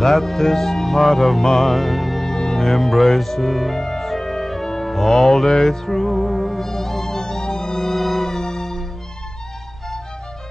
that this heart of mine embraces all day through.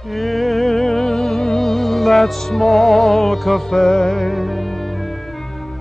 In that small cafe,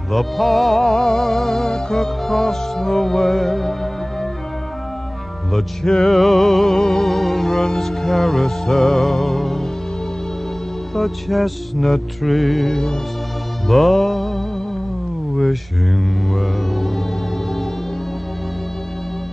the park across the way, the children's carousel, the chestnut trees, the wishing well.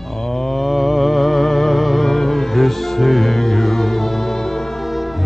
I'll be seeing you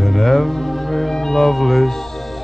in every lovely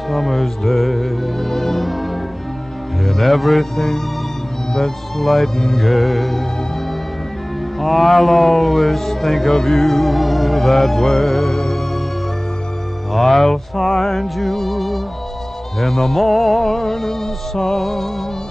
summer's day, in everything that's light and gay. I'll always think of you that way. I'll find you in the morning sun,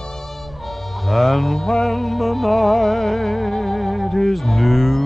and when the night is new,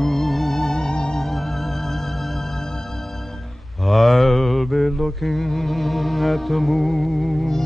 I'll be looking at the moon,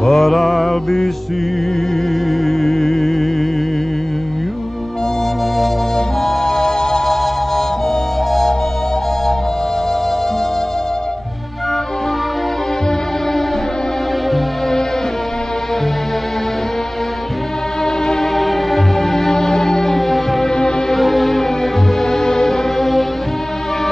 but I'll be seeing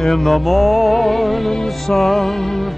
in the morning sun,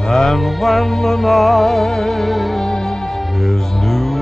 and when the night is new,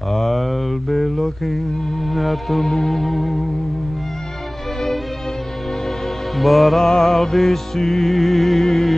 I'll be looking at the moon, but I'll be seeing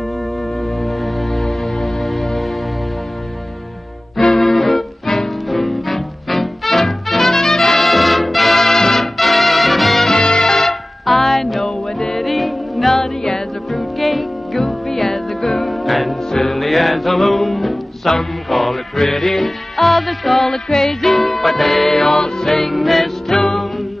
nutty as a fruitcake, goofy as a goon. and silly as a loon. Some call it pretty, Others call it crazy. but they all sing this tune.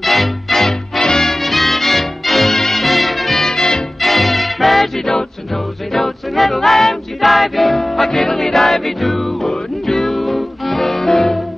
Measy dotes and dozy dotes and little lambsy divey, a kiddly divey do wouldn't do.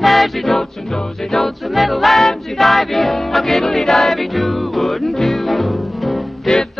Measy dotes and dozy dotes and little lambsy divey, a kiddly divey do wouldn't do.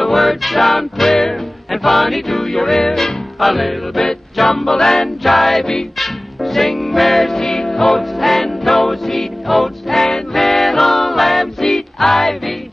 The words sound queer and funny to your ear, a little bit jumbled and jivey, sing mares eat oats and does eat oats and little lambs eat ivy.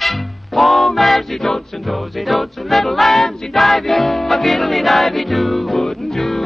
Oh, mares eat oats and does eat oats and little lambs eat ivy, a giddly divey do wouldn't do.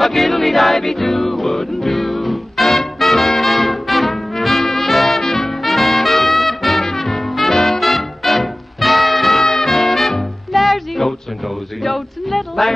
A giddly divey do wouldn't do.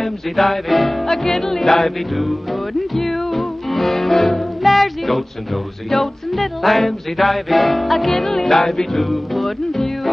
Lambsy divey, a kiddly divey too. wouldn't you? There's Goats and dozy, dotes and little lambsy divey, a kiddly divey too. wouldn't you?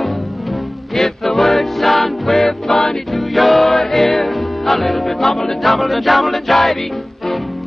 If the words sound queer, funny to your ear, a little bit mumbled and tumbled and jumbled and jivey,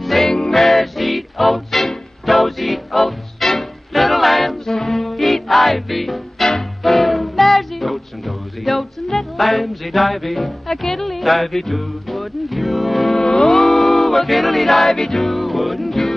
sing mares eat oats, eat oats, little lambs eat ivy, There's goats and dozy, dotes and little lambsy divey, a kiddly divey do, wouldn't you? ooh, a kiddly divey do, wouldn't you?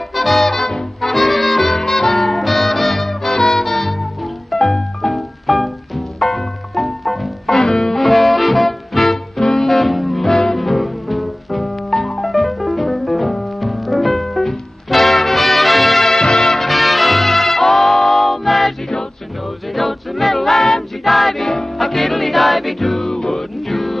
nosey notes and nosey notes and little lambsy divey, a kiddly divey too wouldn't you?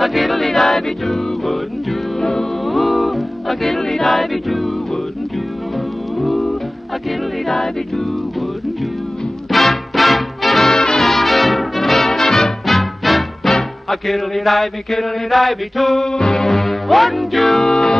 a kiddly divey too wouldn't you? a kiddly divey too wouldn't do, a kiddly divey too wouldn't you? A kiddly divey, kiddly divey too wouldn't you?